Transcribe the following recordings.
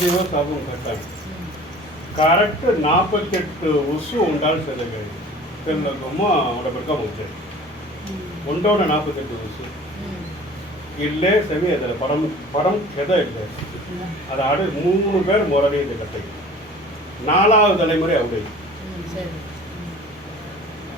எப்படியோ சாபம் கேட்டாங்க கரெக்டு நாற்பத்தெட்டு உசு உண்டால் சிறகு திருநகமும் அவட பிறக்க முடிச்சது உண்டோட நாற்பத்தெட்டு உசு இல்லை செமி அதில் படம் படம் எதை இல்லை அதாவது மூணு பேர் முறவே இந்த கட்டை நாலாவது தலைமுறை அவரை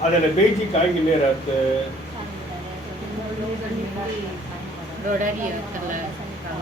அதில் பேச்சு காய்கிலே ராத்து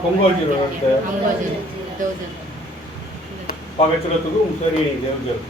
பொங்கோஜி ராத்து દેવજલ પવિત્ર તું સરી દેવજલ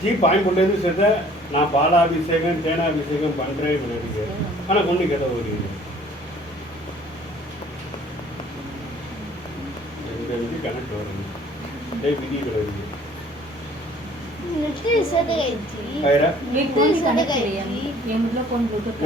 ஜி பாயிண்ட்லேருந்து சேர்த்த நான் பாலாபிஷேகம் தேனாபிஷேகம் பண்ணுறேன் பண்ணிருக்கு ஆனால் கொண்டு கேட்ட ஒரு கனெக்ட் வருது டே விதி வருது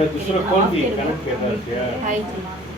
ದುಸರ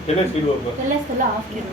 ثلاث كيلو ثلاث كيلو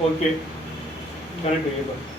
ओके करेक्ट है ये बात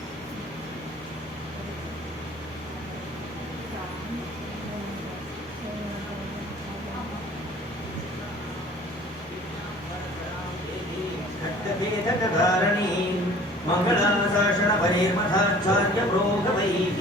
मङ्गलाशासनपरिर्मथाचार्यप्रोगवैः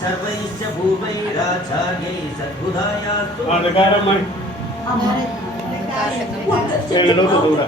सर्वैश्च भूपैराचार्यैः सद्बुधायास्तु हाँ लगा मैं चलो तो दूरा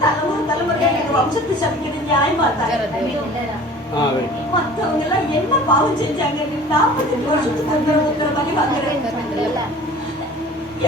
தலைமுறை தலைமுறையா எங்க வம்சத்தை சமைக்கிறது நியாயமா தான் हाँ भाई மத்தவங்க எல்லாம் என்ன பாவம் செஞ்சாங்க நாற்பத்தெட்டு வருஷத்துக்கு ஒரு தடவை உங்களை வழி வாங்குறேன்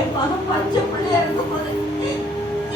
என் மகன் பஞ்ச பிள்ளையா இருக்கும் போது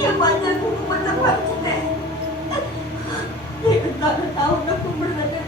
என் மஞ்சள் குடும்பத்தை பறிச்சுட்டேன் இருந்தாலும் நான் உன்னை கும்பிடுறேன்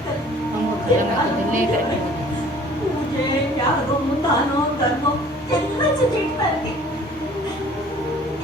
பூஜை யாகம் தானம் தர்மம் எல்லாம் செஞ்சுட்டு தான் இருக்கேன்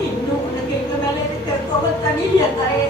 இன்னும் உனக்கு எங்க மேல இருக்கிற கோபம் தனியா தாயே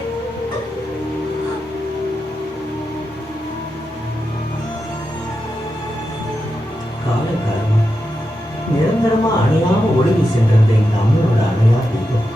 நிரந்தரமா அணையாம ஒழுங்கி சென்றிருந்த எங்க அம்மனோட அணையா தீபம்.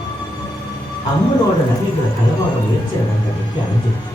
அம்மனோட நகைகளை களவாட முயற்சி நடந்ததைக்கு அணைஞ்சிருக்கு.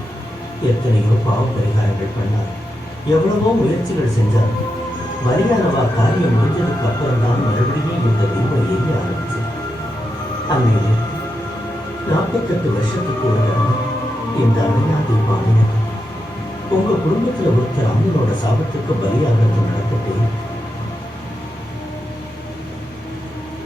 எத்தனையோ பாவ பரிகாரங்கள் பண்ணார். எவ்வளவோ முயற்சிகள் செஞ்சார். மரியாதவா காரியம் முடிஞ்சதுக்கு அப்புறம் தான் மறுபடியும் இந்த தீபம் எரிய ஆரம்பிச்சு அன்னையிலே நாற்பத்தெட்டு வருஷத்துக்கு ஒரு இந்த அணையா தீபம் அமையாது உங்க குடும்பத்துல ஒருத்தர் அம்மனோட சாபத்துக்கு பலியாகிறது நடந்துட்டே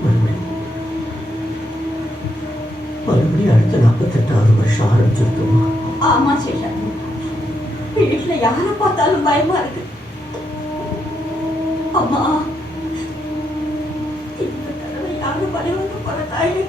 மறுபடியும் மறுபடியும் அடுத்த நாற்பத்தெட்டாவது வருஷம் ஆரம்பிச்சிருக்கோமா? ஆமா செல்ல. வீட்டுல யார பார்த்தாலும் பயமா இருக்கு. அம்மா இந்த தடவை யாரு பணி வந்து போறதாயே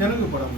தெலுங்கு படம்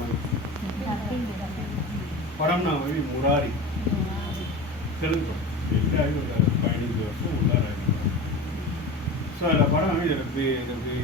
படம் நான் முராரி. தெலுங்கு படம். எட்டாவது ஒரு பதினஞ்சு வருஷம் உள்ளார ஸோ அதில் படம் எனக்கு எனக்கு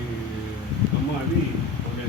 அம்மாவி அவி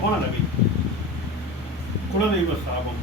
கோண ரவி குலதெய்வ சாபம்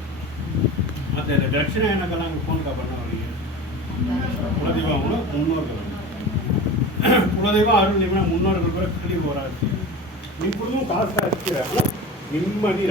மற்ற இந்த தட்சிண எனக்கெல்லாம் அங்கே ஃபோன் பண்ண வரீங்க குலதெய்வம் கூட முன்னோர்கள் குலதெய்வம் அருள் நிமிடம் முன்னோர்கள் கூட கிளி போராச்சு நீ காசு அடிக்கிறாங்க நிம்மதி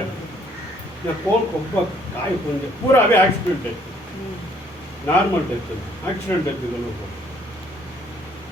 இந்த ஃபோன் ரொம்ப காய் கொஞ்சம் பூராவே ஆக்சிடென்ட் நார்மல் ಡೆತ್ಗಳು ஆக்சிடென்ட் ಡೆತ್ಗಳು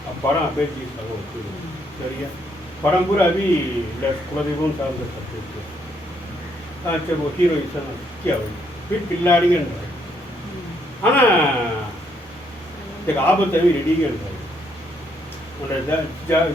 ಆ படம் அபேஜிஸாக வச்சுருக்கோம் சரியா? படம் பூரா அபி குலதெய்வம் சார்ந்த சப்ஜெக்ட் ஆ சரி ஹீரோயின்ஸாக சிக்கியாவது போய் பில்லாடிங்கன்றார் ஆனால் இதுக்கு ஆபத்தாவே ரெடிங்கன்றார்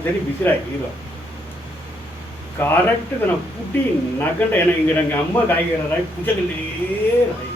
சரி பிசிராய் ஹீரோ கரெக்ட் நான் புட்டி நகண்ட எனக்கு எங்கள் அம்மா காய்கறி ராய் புச்சகல்லே ராய்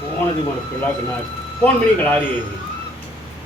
போனது மன பிள்ளாக்கு நான் ஃபோன் பண்ணி கலாரி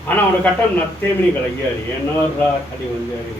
ஆனால் அவனோட கட்டம் நத்தே மணி கலகியாரு என்னோரா கடி வந்தாரு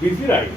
பிஸிராகி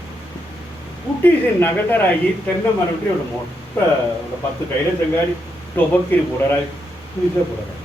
குட்டீசின் நகண்டராகி தென்னை மரபடி அவனோட மொத்த ஒரு பத்து கையில செங்காடி டொபக்கிரி போடுறாய் புதுசாக போடுறாய்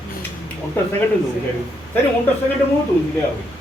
ஒன்றை செகண்டு தூங்கிட்டாரு சரி ஒன்றை செகண்டு மூணு தூங்கிட்டே அவன்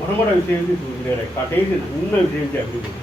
உடம்போட விஷயம் தூங்கிட்டாரு கடைசி நல்ல விஷயம் அப்படி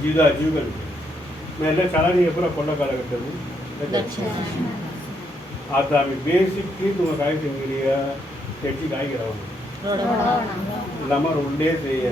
ஜீதா ஜீவன் மேலே கலாரி எப்பறம் கொண்ட காலகட்டம் ಆತಾಮಿ ಬೇಸಿಕ್ ತುಂಬ ಕಾಯ್ತು ಮೀಡಿಯ ಹೆಚ್ಚಿಗೆ ಕಾಯ್கிறவங்க நம்ம ரொண்டே செய்ய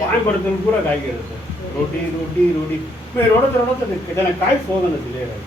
பயன்படுத்தணும் கூட காய்கிறது சார் ரொட்டி ரொட்டி ரொட்டி మీరు రోడ్డు తర్వాత ఏదైనా కాయ పోదని తెలియదు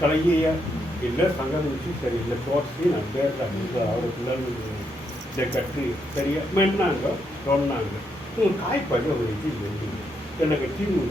కలిగి ఇళ్ళ సంగతి నుంచి సరి ఇళ్ళ తోటి నాకు పేరు ఆవిడ పిల్లలు కట్టి సరిగా మెంటినాంగ రెండునాంగ காய் పడి ఒక ఇంటి எனக்கு టీము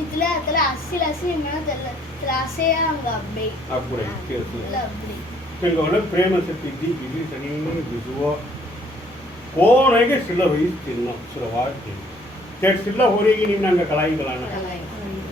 ఇట్లా అట్లా అస్సలు అస్సలు మేము తెల్ల క్లాసే అంగ అబ్బాయి అప్పుడు ಕೆಲವೊಂದು ಪ್ರೇಮ ಸತ್ತಿದ್ದಿ ಇಲ್ಲಿ ಸಣ್ಣ ಬಿಸುವ ಕೋನೆಗೆ ಸಿಲ್ಲ ವಹಿಸ್ತಿಲ್ಲ ಸುಲಭವಾಗಿ ಕೆಡ್ಸಿಲ್ಲ ಹೊರಗೆ ನೀವು ನಂಗೆ ಕಲಾಯಿಗಳಾನ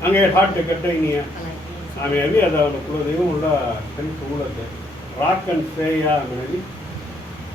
ಹಂಗೆ ಹಾಟ್ ಕಟ್ಟ ಇನ್ನೀಯ ಆಮೇಲೆ ಅದು ಅವನು ಕುಲದೇವ ಉಳ್ಳ ಕಣ್ಣು ತಗೊಳ್ಳತ್ತೆ ರಾಕ್ ಅಂಡ್ ಶ್ರೇಯ ಆಮೇಲೆ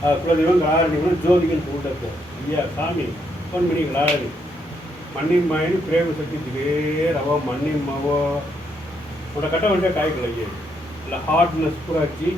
ಆ ಕುಲದೇವ ಆರು ನೀವು ಜೋದಿಗೆ ತಗೊಳ್ಳತ್ತೆ ಇಯ್ಯ ಸ್ವಾಮಿ ಒಂದು ಮನಿಗೆ ಆರಡಿ மண்ணிம்மாயின்னு பிரேம சக்திக்கு ரவ மண்ணிம்மாவோ உட கட்ட வண்டியா காய்க்கல ಇಲ್ಲ ಹಾರ್ಡ್ನೆಸ್ ಕೂಡ ಹಚ್ಚಿ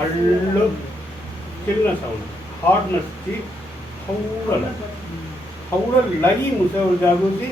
ಹಳ್ಳು ಚಿಲ್ನೆಸ್ ಅವನು ಹಾರ್ಡ್ನೆಸ್ ಚಿ ಹೌರಲ್ಲ ಹೌರ ಲಗಿ ಮುಸವರು ಜಾಗೃತಿ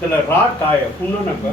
ತಲ ರಾ ಕಾಯ ಪುನನಕ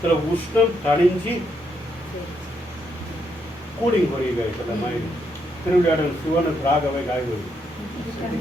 ತಲ ಉಷ್ಣ ತಣಿಂಚಿ ಕೂಲಿಂಗ್ ಹೊರಗೆ ಆಯ್ತಲ್ಲ ಮೈ ತಿರುಗಾಡಲು ಶಿವನ ರಾಗವಾಗಿ ಆಗಿರೋದು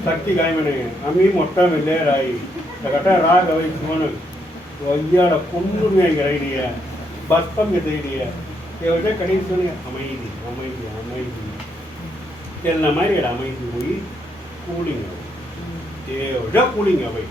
சக்தி કાંઈ મને આમી મોટા મેલેર આઈ கரெக்டாக ராக வை சிவனு ஐயாட பொண்ணுமே கிடையிறிய பஸ்பம் கிடையிறிய இவர்கிட்ட கடைசி அமைதி அமைதி அமைதி என்ன மாதிரி அமைதி போய் கூலிங் தேவடா கூலிங் அவை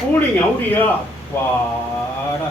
கூலிங் அவுடியா வாடா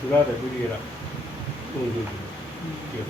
சுகாத பிரியரா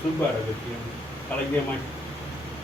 சூப்பர் அது கலைஞமாய்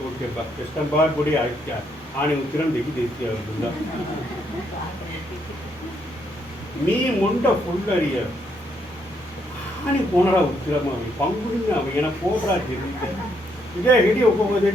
ஓகேப்பா கிருஷ்ணன் பார் கூட ஆயிட்டார் आणि उतरण देखील देते అవుతుందా మీ ముండ పుల్లరియ అని కొనరా ఉత్తరం అవి పంగుడిని అవి ఏనా పోరా తిరుగుతాయి ಇದೇ ಹಿಡಿ ಒಬ್ಬೊಬ್ಬದೇ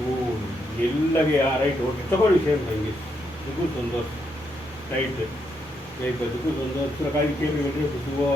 ಓ ಎಲ್ಲಗೆ ರೈಟ್ ಓಕೆ ತಗೊಳ್ಳಿ ಸೇಮ್ ಹಂಗೆ ಇದಕ್ಕೂ ಸಂತೋಷ ರೈಟ್ ರೈಟ್ ಅದಕ್ಕೂ ಸಂತೋಷ ಕಾಯಿ ಕೇಳಿ ಸುವ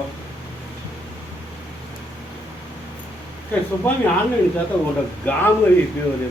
ಸುಬ್ಬಾಮಿ ಆನ್ಲೈನ್ ತಾತ ಒಂದು ಗಾಮ ಇದ್ದೀವಿ ಅದೇ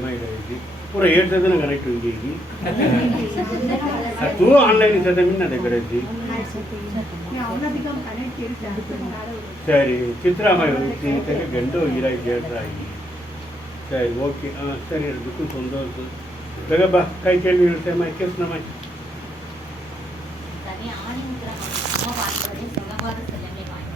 ಪೂರ ಏಳ್ತಾ ದಿನ ಕರೆಕ್ಟ್ ಇದೆ ಈಗ ಅದು ಆನ್ಲೈನ್ ಇದ್ದದ ಮಿನ್ನದೆ ಕರೆಕ್ಟ್ ಸರಿ ಸಿದ್ದರಾಮಯ್ಯ ಸ್ನೇಹಿತರಿಗೆ ಗಂಡು ಹೀರಾಗಿ ಹೇಳ್ತಾ ಇದ್ದೀನಿ ಸರಿ ಓಕೆ ಹಾಂ ಸರಿ ಹೇಳ್ಬೇಕು ತೊಂದೋದು ಬೇಗ ಬಾ ಕೈ ಕೇಳಿ ಹೇಳ್ತೇವೆ ಮೈ ಕೆಲಸ ನಮ್ಮ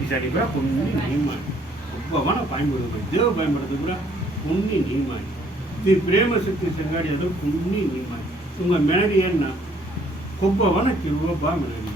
ಈ ಸರಿ ಕೂಡ ಪುಣ್ಯ ನೀವು ಮಾಡಿ ಒಬ್ಬ ಮನ ಪಾಯ್ ಮಾಡೋದು ದೇವ್ರ ಪಾಯ್ ಮಾಡೋದು ಕೂಡ ಪುಣ್ಯ ನೀವು ಮಾಡಿ ಈ ಪ್ರೇಮ ಶಕ್ತಿ ಸಂಗಾಡಿ ಅದು ಪುಣ್ಯ ನೀ ಮಾಡಿ ಉಂಗ ಮೆಣರಿಯನ್ನ ಒಬ್ಬವನ ಕಿರುವೊಬ್ಬ ಮೆಣರಿಯ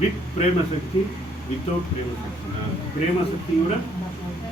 வித் பிரேமசக்தி வித்தவுட் பிரேமசக்தி பிரேமசக்தியுடன்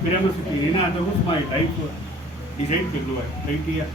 பிரேமசக்தி ஏன்னா அந்த வாஸ் மை லைஃப் டிசைட் பண்ணுவேன் ரைட்டியா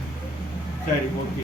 சரி ஓகே